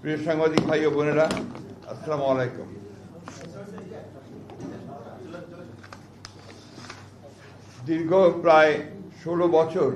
প্রিয় সাংবাদিক ভাই ও বোনেরা, আসসালামু আলাইকুম। দীর্ঘ প্রায় ষোলো বছর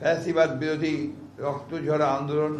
ফ্যাসিবাদ বিরোধী রক্তঝরা আন্দোলন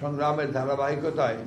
সংগ্রামের ধারাবাহিকতায়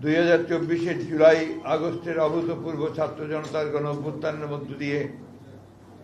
দুই হাজার চব্বিশের জুলাই আগস্টের অভূতপূর্ব ছাত্র জনতার গণ অভ্যুত্থানের মধ্য দিয়ে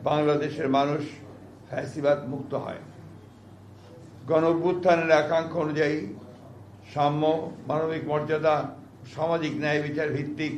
বাংলাদেশের মানুষ ফ্যাসিবাদ মুক্ত হয়। গণ অভ্যুত্থানের আকাঙ্ক্ষা অনুযায়ী সাম্য, মানবিক মর্যাদা, সামাজিক ন্যায় বিচার ভিত্তিক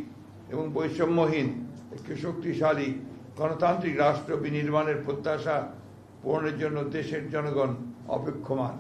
এবং বৈষম্যহীন, একটি শক্তিশালী গণতান্ত্রিক রাষ্ট্র বিনির্মাণের প্রত্যাশা পূরণের জন্য দেশের জনগণ অপেক্ষমান।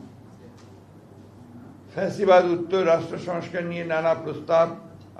ফ্যাসিবাদ, উত্তর রাষ্ট্র সংস্কার নিয়ে নানা প্রস্তাব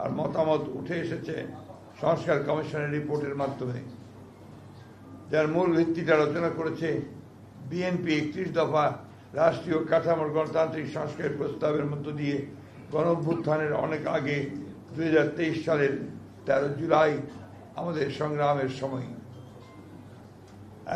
আর মতামত উঠে এসেছে সংস্কার কমিশনের রিপোর্টের মাধ্যমে। যার মূল ভিত্তিটা রচনা করেছে বিএনপি একত্রিশ দফা রাষ্ট্রীয় কাঠামোর গণতান্ত্রিক সংস্কারের প্রস্তাবের মধ্য দিয়ে গণঅভ্যুত্থানের অনেক আগে দু হাজার তেইশ সালের তেরো জুলাই আমাদের সংগ্রামের সময়।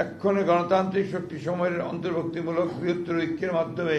এক্ষণে গণতান্ত্রিক শক্তি সময়ের অন্তর্ভুক্তিমূলক বৃহত্তর ঐক্যের মাধ্যমে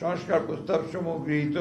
সংস্কার প্রস্তাব সমূহ গৃহীত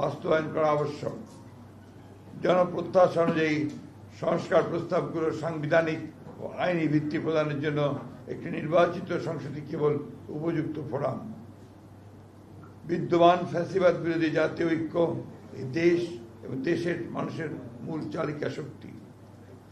বাস্তবায়ন করা আবশ্যক। জনপ্রত্যাশা অনুযায়ী সংস্কার প্রস্তাবগুলো সাংবিধানিক ও আইনি ভিত্তি প্রদানের জন্য একটি নির্বাচিত সংসদই কেবল উপযুক্ত ফোরাম। বিদ্যমান ফ্যাসিবাদ বিরোধী জাতীয় ঐক্য এই দেশ এবং দেশের মানুষের মূল চালিকা শক্তি।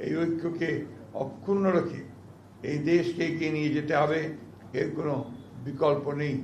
এই ঐক্যকে অক্ষুণ্ণ রেখে এই দেশকে এগিয়ে নিয়ে যেতে হবে এর কোনো বিকল্প নেই।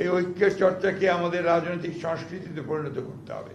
এই ঐক্যের চর্চাকে আমাদের রাজনৈতিক সংস্কৃতিতে পরিণত করতে হবে।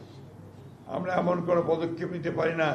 আমরা এমন কোনো পদক্ষেপ নিতে পারি না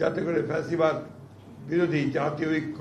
যাতে করে ফ্যাসিবাদ বিরোধী জাতীয় ঐক্য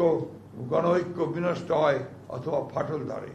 গণঐক্য বিনষ্ট হয় অথবা ফাটল ধরে।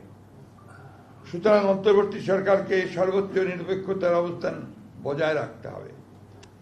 সুতরাং অন্তর্বর্তী সরকারকে সর্বোচ্চ নিরপেক্ষতার অবস্থান বজায় রাখতে হবে।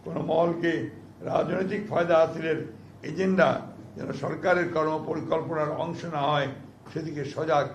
কোনো মহলকে রাজনৈতিক ফায়দা হাসিলের এজেন্ডা যেন সরকারের কর্ম পরিকল্পনার অংশ না হয়, সেদিকে সজাগ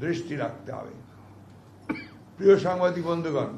দৃষ্টি রাখতে হবে। প্রিয় সাংবাদিক বন্ধুগণ,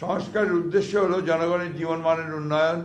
সংস্কারের উদ্দেশ্য হল জনগণের জীবনমানের উন্নয়ন,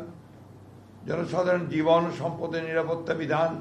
জনসাধারণ জীবন সম্পদের নিরাপত্তা বিধান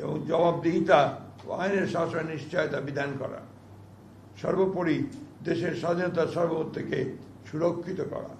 এবং জবাবদিহিতা ও আইনের শাসন নিশ্চয়তা বিধান করা। সর্বোপরি দেশের স্বাধীনতা সর্বত্রকে সুরক্ষিত করা।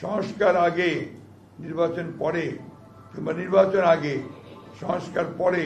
সংস্কার আগে নির্বাচন পরে কিংবা নির্বাচন আগে সংস্কার পরে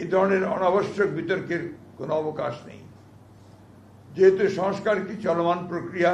এ ধরনের অনাবশ্যক বিতর্কের কোনো অবকাশ নেই। যেহেতু সংস্কার কি চলমান প্রক্রিয়া,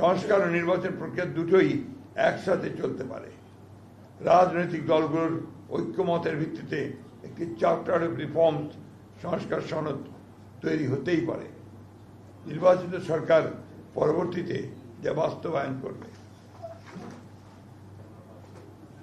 সংস্কার ও নির্বাচন প্রক্রিয়া দুটোই একসাথে চলতে পারে। রাজনৈতিক দলগুলোর ঐক্যমতের ভিত্তিতে একটি চার্টার অফ রিফর্ম সংস্কার সনদ তৈরি হতেই পারে। নির্বাচিত সরকার পরবর্তীতে যা বাস্তবায়ন করবে।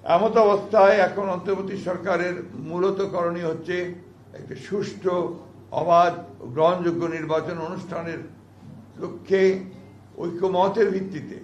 এমত অবস্থায় এখন অন্তর্বর্তী সরকারের মূলত করণীয় হচ্ছে একটি সুষ্ঠু, অবাধ গ্রহণযোগ্য নির্বাচন অনুষ্ঠানের লক্ষ্যে ঐক্যমতের ভিত্তিতে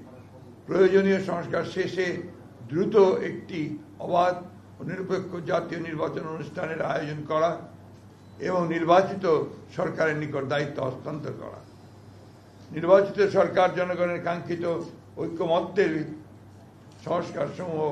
প্রয়োজনীয় সংস্কার শেষে দ্রুত একটি অবাধ নিরপেক্ষ জাতীয় নির্বাচন অনুষ্ঠানের আয়োজন করা এবং নির্বাচিত সরকারের নিকট দায়িত্ব হস্তান্তর করা। নির্বাচিত সরকার জনগণের কাঙ্ক্ষিত ঐক্যমত্যের সংস্কার সমূহ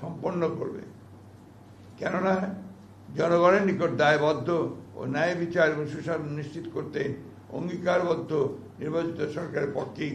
সম্পন্ন করবে। কেননা, জনগণের নিকট দায়বদ্ধ ও ন্যায় বিচার এবং সুশাসন নিশ্চিত করতে অঙ্গীকারবদ্ধ নির্বাচিত সরকারের পক্ষেই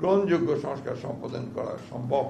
গ্রহণযোগ্য সংস্কার সম্পাদন করা সম্ভব।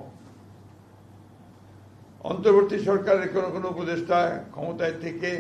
অন্তর্বর্তী সরকারের কোনো কোনো উপদেষ্টা ক্ষমতায় থেকে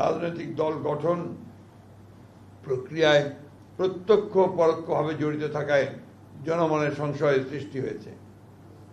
রাজনৈতিক দল গঠন প্রক্রিয়ায় প্রত্যক্ষ পরোক্ষভাবে জড়িত থাকায় জনমনের সংশয়ের সৃষ্টি হয়েছে।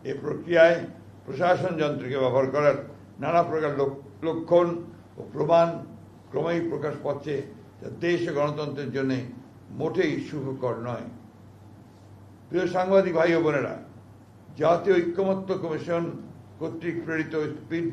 এ প্রক্রিয়ায় প্রশাসন যন্ত্রকে ব্যবহার করার নানা প্রকার লক্ষণ ও প্রমাণ ক্রমেই প্রকাশ পাচ্ছে যা দেশ ও গণতন্ত্রের জন্য মোটেই শুভকর নয়। প্রিয় সাংবাদিক ভাই ও বোনেরা, জাতীয় ঐক্যমত্য কমিশন কর্তৃক প্রেরিত স্পিড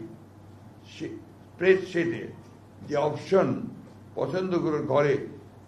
স্প্রেডশিটে যে অপশন পছন্দগুলোর ঘরে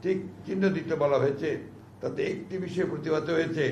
ঠিক চিহ্ন দিতে বলা হয়েছে, তাতে একটি বিষয়ে প্রতিবাদ হয়েছে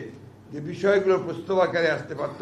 যে বিষয়গুলো প্রস্তাব আকারে আসতে পারত।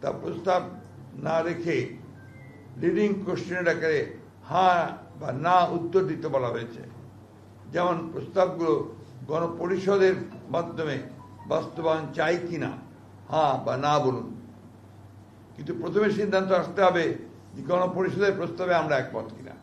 তা প্রস্তাব না রেখে লিডিং কোশ্চেনের আকারে হ্যাঁ বা না উত্তর দিতে বলা হয়েছে। যেমন প্রস্তাবগুলো গণপরিষদের মাধ্যমে বাস্তবায়ন চাই কি না হ্যাঁ বা না বলুন। কিন্তু প্রথমে সিদ্ধান্ত আসতে হবে যে গণপরিষদের প্রস্তাবে আমরা একমত কিনা।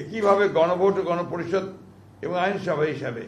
একইভাবে গণভোট গণপরিষদ এবং আইনসভা হিসাবে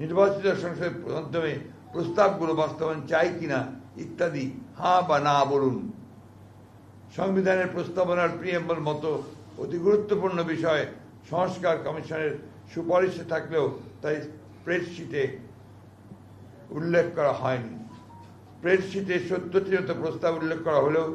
নির্বাচিত সংসদের মাধ্যমে প্রস্তাবগুলো বাস্তবায়ন চাই কিনা ইত্যাদি হ্যাঁ বা না বলুন। সংবিধানের প্রস্তাবনার প্রিয়েম্বল মতো অতি গুরুত্বপূর্ণ বিষয় সংস্কার কমিশনের সুপারিশে থাকলেও তাই স্প্রেডশিটে উল্লেখ করা হয়নি। স্প্রেডশিটে সত্তরটি মতো প্রস্তাব উল্লেখ করা হলেও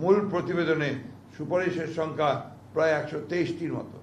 মূল প্রতিবেদনে সুপারিশের সংখ্যা প্রায় একশো তেইশটির মতো।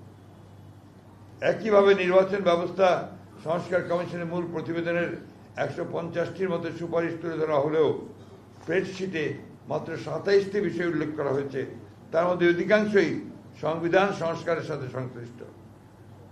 একইভাবে নির্বাচন ব্যবস্থা সংস্কার কমিশনের মূল প্রতিবেদনের একশো পঞ্চাশটির মতো সুপারিশ তুলে ধরা হলেও স্প্রেডশিটে মাত্র সাতাইশটি বিষয় উল্লেখ করা হয়েছে। তার মধ্যে অধিকাংশই সংবিধান সংস্কারের সাথে সংশ্লিষ্ট।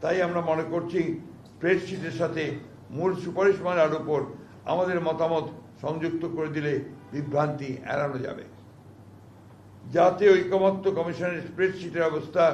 তাই আমরা মনে করছি স্প্রেডশিটের সাথে মূল সুপারিশমালার উপর আমাদের মতামত সংযুক্ত করে দিলে বিভ্রান্তি এড়ানো যাবে। জাতীয় ঐকমত্য কমিশনের স্প্রেডশিটের অবস্থা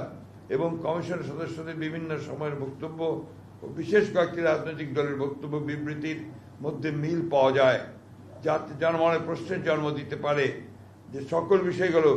এবং কমিশনের সদস্যদের বিভিন্ন সময়ের বক্তব্য ও বিশেষ কয়েকটি রাজনৈতিক দলের বক্তব্য বিবৃতির মধ্যে মিল পাওয়া যায়। যাতে জনমনে প্রশ্নের জন্ম দিতে পারে যে সকল বিষয়গুলো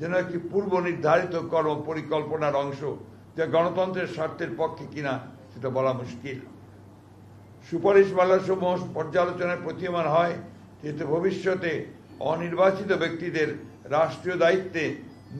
যেন একটি পূর্ব নির্ধারিত কর্ম পরিকল্পনার অংশ যা গণতন্ত্রের স্বার্থের পক্ষে কিনা সেটা বলা মুশকিল। সুপারিশমালা সমূহ পর্যালোচনায় প্রতীয়মান হয়, যেহেতু ভবিষ্যতে অনির্বাচিত ব্যক্তিদের রাষ্ট্রীয় দায়িত্বে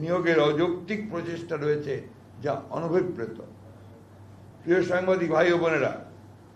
নিয়োগের অযৌক্তিক প্রচেষ্টা রয়েছে যা অনভিপ্রেত। প্রিয় সাংবাদিক ভাই ও বোনেরা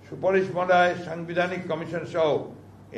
সুপারিশমালায় সাংবিধানিক কমিশন সহ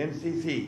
এনসিসি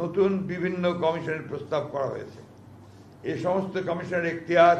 নতুন বিভিন্ন কমিশনের প্রস্তাব করা হয়েছে। এ সমস্ত কমিশনের এখতিয়ার,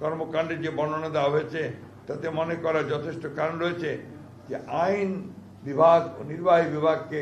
কর্মকাণ্ডের যে বর্ণনা দেওয়া হয়েছে, তাতে মনে করার যথেষ্ট কারণ রয়েছে যে আইন বিভাগ ও নির্বাহী বিভাগকে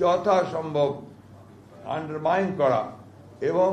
যথাসম্ভব আন্ডারমাইন করা এবং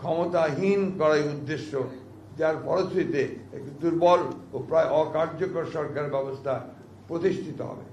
ক্ষমতাহীন করাই উদ্দেশ্য, যার ফলশ্রুতিতে একটি দুর্বল ও প্রায় অকার্যকর সরকার ব্যবস্থা প্রতিষ্ঠিত হবে।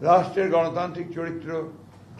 রাষ্ট্রের গণতান্ত্রিক চরিত্র,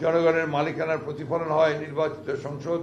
জনগণের মালিকানার প্রতিফলন হয় নির্বাচিত সংসদ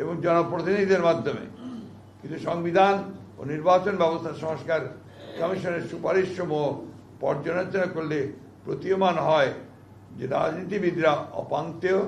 এবং জনপ্রতিনিধিদের মাধ্যমে। কিন্তু সংবিধান ও নির্বাচন ব্যবস্থা সংস্কার কমিশনের সুপারিশসমূহ পর্যালোচনা করলে প্রতীয়মান হয় যে রাজনীতিবিদরা অপাঙ্ক্তেয়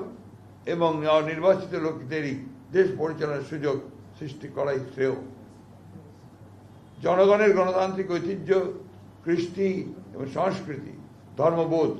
এবং নির্বাচিত লোকদেরই দেশ পরিচালনার সুযোগ সৃষ্টি করাই শ্রেয়। জনগণের গণতান্ত্রিক ঐতিহ্য, কৃষ্টি এবং সংস্কৃতি, ধর্মবোধ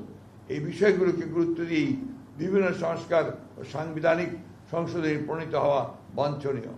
এই বিষয়গুলোকে গুরুত্ব দিয়েই বিভিন্ন সংস্কার ও সাংবিধানিক সংসদে প্রণীত হওয়া বাঞ্ছনীয়।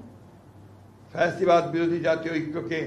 ফ্যাসিবাদ বিরোধী জাতীয় ঐক্যকে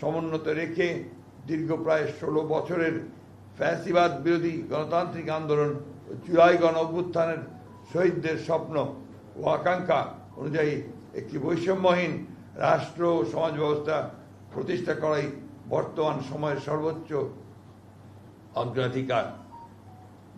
সমুন্নত রেখে দীর্ঘ প্রায় ষোলো বছরের ফ্যাসিবাদ বিরোধী গণতান্ত্রিক আন্দোলন জুলাই গণ অভ্যুত্থানের শহীদদের স্বপ্ন ও আকাঙ্ক্ষা অনুযায়ী একটি বৈষম্যহীন রাষ্ট্র ও সমাজ ব্যবস্থা প্রতিষ্ঠা করাই বর্তমান সময়ের সর্বোচ্চ অগ্রাধিকার।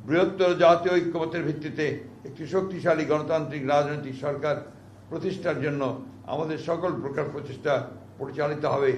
বৃহত্তর জাতীয় ঐক্যমতের ভিত্তিতে একটি শক্তিশালী গণতান্ত্রিক রাজনৈতিক সরকার প্রতিষ্ঠার জন্য আমাদের সকল প্রকার প্রচেষ্টা পরিচালিত হবে,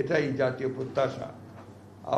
এটাই জাতীয় প্রত্যাশা।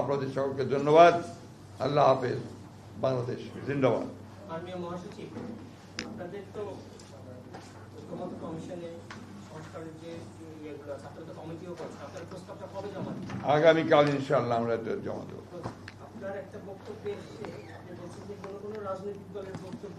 আপনাদের সকলকে ধন্যবাদ। আল্লাহ হাফেজ বাংলাদেশ জিন্দাবাদ। মাননীয় মহাসচিব আপনাদের তো ঐক্যমত্য কমিশনে সংস্কারের যে ইয়েগুলো আছে কমিটিও করছেন আপনার প্রস্তাবটা কবে জমা আগামীকাল ইনশাআল্লাহ আমরা এটা জমা দেবো। তো আপনার একটা বক্তব্যে এসে আপনি বলছেন যে কোনো কোনো রাজনৈতিক দলের বক্তব্য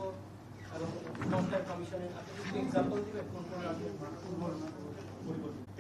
এবং সংস্কার কমিশনের আপনি একটু এক্সাম্পল দিবেন? কোন কোন রাজনৈতিক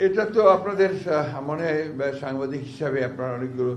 এটা তো আপনাদের মনে হয় সাংবাদিক হিসাবে আপনারা অনেকগুলো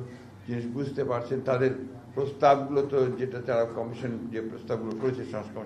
জিনিস বুঝতে পারছেন, তাদের প্রস্তাবগুলো তো যেটা তারা কমিশন যে প্রস্তাবগুলো করেছে সংস্কার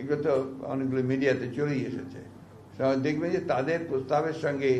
এগুলো তো অনেকগুলো মিডিয়াতে চলেই এসেছে। দেখবেন যে তাদের প্রস্তাবের সঙ্গে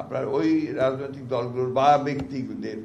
আপনার ওই রাজনৈতিক দলগুলোর বা ব্যক্তিদের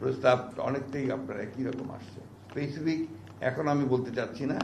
প্রস্তাব অনেকটাই আপনার একই রকম আসছে। স্পেসিফিক এখন আমি বলতে চাচ্ছি না,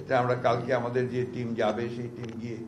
এটা আমরা কালকে আমাদের যে টিম যাবে, সেই টিম গিয়ে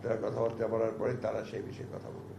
তারা কথাবার্তা বলার পরে তারা সেই বিষয়ে কথা বলবে।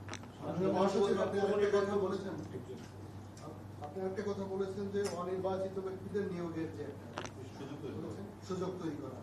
আপনি একটা কথা বলেছেন যে অনির্বাচিত ব্যক্তিদের নিয়োগের যে সুযোগ তৈরি করা।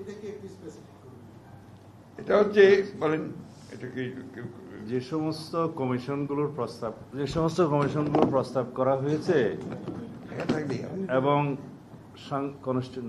এটা কি একটু স্পেসিফিক এটা হচ্ছে বলেন এটা কি যে সমস্ত কমিশনগুলোর প্রস্তাব যে সমস্ত কমিশনগুলোর প্রস্তাব করা হয়েছে। এবং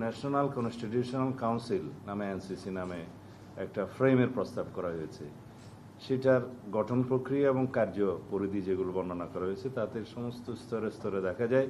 ন্যাশনাল কনস্টিটিউশনাল কাউন্সিল নামে এনসিসি নামে একটা ফ্রেমের প্রস্তাব করা হয়েছে। সেটার গঠন প্রক্রিয়া এবং কার্য পরিধি যেগুলো বর্ণনা করা হয়েছে, তাতে সমস্ত স্তরে স্তরে দেখা যায়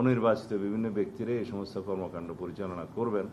অনির্বাচিত বিভিন্ন ব্যক্তিরা এই সমস্ত কর্মকাণ্ড পরিচালনা করবেন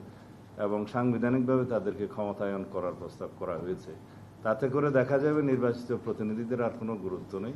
এবং সাংবিধানিকভাবে তাদেরকে ক্ষমতায়ন করার প্রস্তাব করা হয়েছে। তাতে করে দেখা যাবে নির্বাচিত প্রতিনিধিদের আর কোনো গুরুত্ব নেই।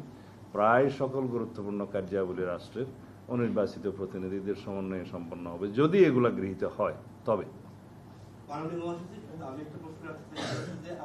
প্রায় সকল গুরুত্বপূর্ণ কার্যাবলী রাষ্ট্রের অনির্বাচিত প্রতিনিধিদের সমন্বয়ে সম্পন্ন হবে, যদি এগুলা গৃহীত হয়। তবে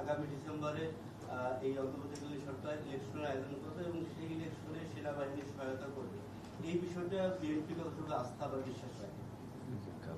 আগামী ডিসেম্বরে এই অন্তর্বর্তীকালীন সরকার ইলেকশনের আয়োজন করবে এবং সেই ইলেকশনে সেনাবাহিনীর সহায়তা করবে। এই বিষয়টা বিএনপি কতটুকু আস্থা বা বিশ্বাস রাখে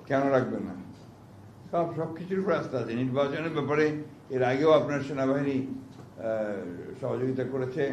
কেন রাখবেন না? সব সব কিছুর উপর আস্থা আছে। নির্বাচনের ব্যাপারে এর আগেও আপনার সেনাবাহিনী আহ, সহযোগিতা করেছে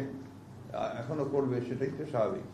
এখনও করবে সেটাই তো স্বাভাবিক।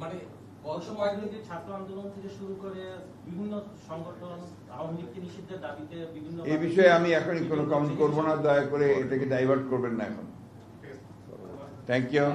মানে কয়েকদিন ছাত্র আন্দোলন থেকে শুরু করে বিভিন্ন সংগঠন আওয়ামী লীগকে নিষিদ্ধের দাবিতে বিভিন্ন এই বিষয়ে আমি এখনই কোনো কমেন্ট করব না দয়া করে এটাকে ডাইভার্ট করবেন না এখন। থ্যাংক ইউ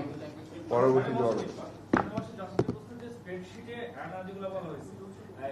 স্প্রেডশিটে যেগুলো বলা হয়েছে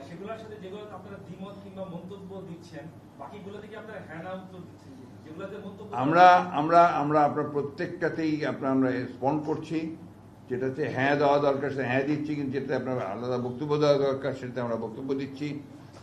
সেগুলোর সাথে যেগুলো আপনারা দ্বিমত কিংবা মন্তব্য দিচ্ছেন বাকিগুলো থেকে আপনারা হ্যানা উত্তর দিচ্ছেন। যেগুলোতে আমরা আমরা আমরা আপনার প্রত্যেকটাতেই আপনার আমরা রেসপন্ড করছি। যেটাতে হ্যাঁ দেওয়া দরকার, সেটা হ্যাঁ দিচ্ছি, কিন্তু যেটা আপনার আলাদা বক্তব্য দেওয়া দরকার সেটা আমরা বক্তব্য দিচ্ছি।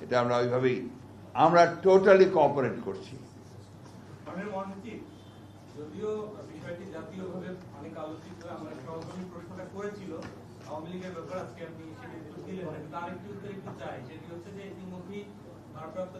এটা আমরা ওইভাবেই, আমরা টোটালি কোঅপারেট করছি। ভারপ্রাপ্ত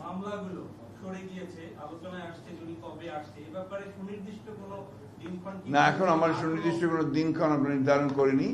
মামলাগুলো সরে গিয়েছে, আলোচনায় আসছে, যদি কবে আসছে ব্যাপারে সুনির্দিষ্ট কোনো না, এখন আমার সুনির্দিষ্ট কোনো দিনক্ষণ আমরা নির্ধারণ করিনি।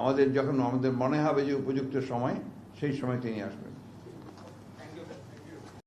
আমাদের যখন, আমাদের মনে হবে যে উপযুক্ত সময়, সেই সময় তিনি আসবেন।